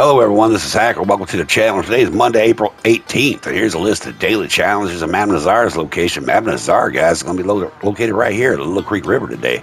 Hello, everyone. This is Hacker. Welcome to the channel. Today is Monday, April 18th, and here's a list of daily challenges in Madam Nazar's location. Madam Nazar, guys, is going to be lo located right here at Little Creek River today.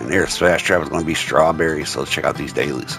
And there's fast travel is going to be strawberry, so let's check out these dailies.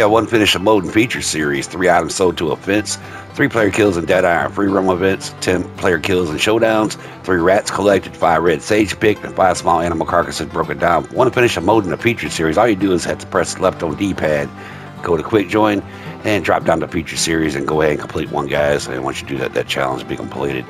Have one finish of mode and feature series, three items sold to a fence, three player kills in Dead Iron free roam events, ten player kills in showdowns, three rats collected, five red sage picked, and five small animal carcasses broken down. Want to finish a mode in a feature series? All you do is have to press left on D-pad, go to quick join, and drop down to feature series and go ahead and complete one, guys. And once you do that, that challenge will be completed.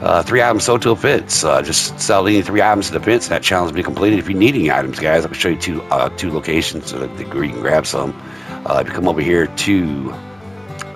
Uh, three items sold to a fence. Uh, just sell any three items to the fence. That challenge will be completed. If you need any items, guys, I can show you two uh, two locations so that you can grab some. Uh, if you come over here to,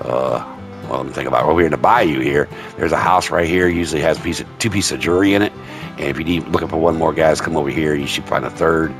uh, well, let me think about it. Over here in the bayou here, there's a house right here. Usually has a piece of, two pieces of jewelry in it. And if you need looking for one more, guys, come over here. You should find a third.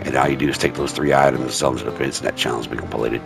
And all you do is take those three items, and sell them to the fence, and that challenge will be completed.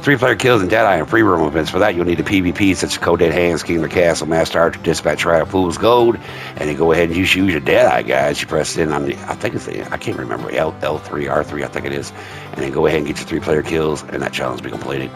Three player kills and dead eye and free roam events. For that, you'll need a PvP such as Cold Dead Hands, King of the Castle, Master Archer, Dispatch Rider, Fool's Gold. And then go ahead and use, your Deadeye, guys. You press in on the, I think it's the, I can't remember, L, L3, R3, I think it is. And then go ahead and get your three player kills, and that challenge will be completed.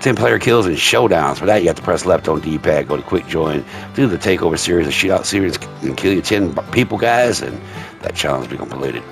10 player kills and showdowns. For that, you have to press left on D pad, go to quick join, do the takeover series, the shootout series, and kill your 10 people, guys, and that challenge be completed.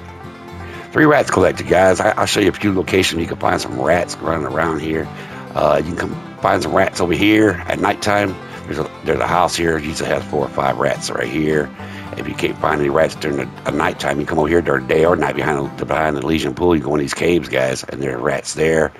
Three rats collected, guys. I, will show you a few locations you can find some rats running around here. Uh, you can find some rats over here at nighttime. There's a there's a house here. It usually has four or five rats right here. If you can't find any rats during the a nighttime, you come over here during the day or night behind the behind the Legion pool. You go in these caves, guys, and there are rats there.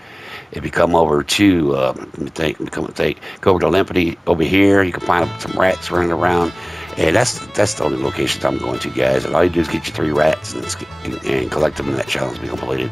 If you come over to, um, let me think, come think, go over to Limpity over here, you can find some rats running around. And that's that's the only locations I'm going to, guys. And all you do is get your three rats and, and collect them, and that challenge will be completed.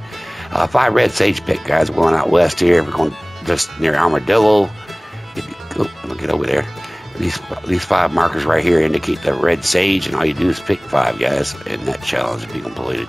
Uh, five red sage pick, guys. We're going out west here. We're going just near Armadillo. If you, oh, look get over there. These these five markers right here indicate the red sage, and all you do is pick five, guys, and that challenge will be completed.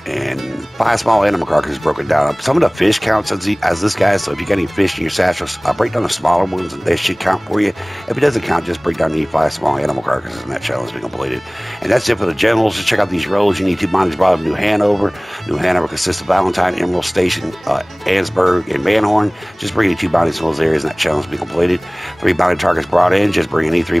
And five small animal carcasses broken down. Some of the fish counts as, the, as this guy, so if you got any fish in your satchel, I'll break down the smaller ones and they should count for you. If it doesn't count, just break down the five small animal carcasses and that challenge will be completed. And that's it for the generals. Just check out these roads. You need two bondage brought of New Hanover. New Hanover consists of Valentine, Emerald Station, uh, Annesburg, and Van Horn. Just bring any two bounties to those areas and that challenge will be completed. Three bounty targets brought in. Just bring any three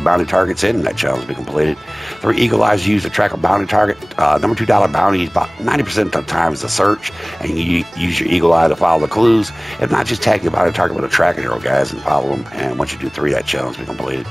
bounty targets in and that challenge will be completed. Three eagle eyes used to track a bounty target. Uh, number two dollar bounty about 90% of the time is search and you use your eagle eye to follow the clues. If not, just tag your bounty target with a tracking arrow, guys, and follow them. And once you do three, that challenge will be completed.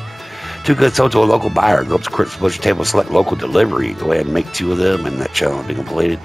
Two goods sold to a local buyer. Go up to Cripps Butcher Table, select local delivery. Go ahead and make two of them, and that challenge will be completed.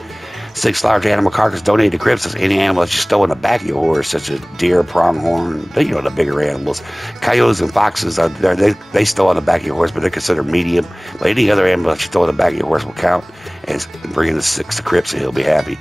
Six large animal carcasses donated to Cripps. as Any animal you stole in the back of your horse, such as deer, pronghorn, you know, the bigger animals. Coyotes and foxes, are they, they stole on the back of your horse, but they're considered medium. But any other animal that you stole in the back of your horse will count. And bringing the six to Cripps, and he'll be happy.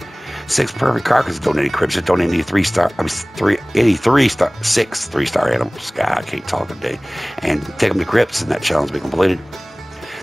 Six perfect. Just donated any three star, I mean, three, any three star, six three star animals. God, I can't talk today. And take them to Cripps, and that challenge will be completed.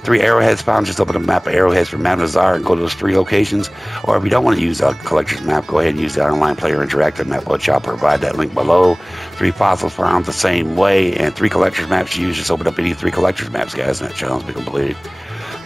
Three arrowheads found. Just open a map of arrowheads from Madam Nazar and go to those three locations. Or if you don't want to use a collector's map, go ahead and use the online player interactive map, which I'll provide that link below. Three fossils found the same way, and three collector's maps used. Just open up any three collector's maps, guys, and that challenge will be completed.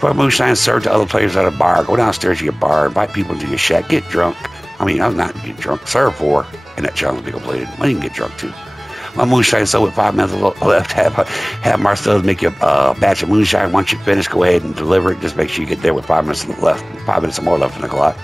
For moonshine, serve to other players at a bar. Go downstairs to your bar, invite people to your shack, get drunk. I mean, I'm not get drunk. Serve four, and that challenge will be completed. I can get drunk too my moonshine so with five minutes left have have Marcel make you a uh, batch of moonshine once you finish go ahead and deliver it just make sure you get there with five minutes left five minutes or more left in the clock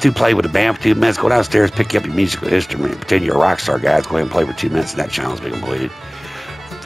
two play with a band for two minutes go downstairs pick up your musical instrument pretend you're a rock star guys go ahead and play for two minutes and that challenge will be completed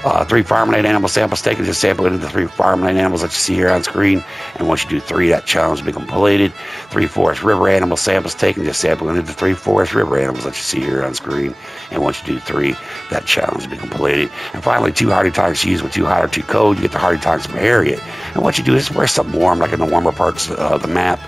uh, three farmland animal samples taken, just sample into the three farmland animals that you see here on screen. And once you do three, that challenge will be completed. Three forest river animal samples taken, just sample into the three forest river animals that you see here on screen. And once you do three, that challenge will be completed. And finally, two hardy tonics used with two hot or two cold. You get the hardy tonics from Harriet. And what you do is wear something warm, like in the warmer parts of the map,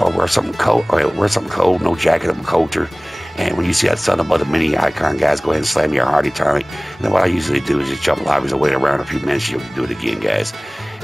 or wear something cold, or wear something cold, no jacket, up Colter. And when you see that son of a mini icon, guys, go ahead and slam your hardy tonic. And then what I usually do is just jump lobbies and wait around a few minutes. You'll do it again, guys.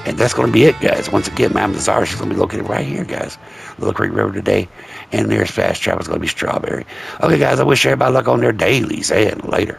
And that's going to be it, guys. Once again, Madam Nazar is going to be located right here, guys. Little Creek River today. And there's fast travel is going to be Strawberry. Okay, guys, I wish everybody luck on their dailies. And later.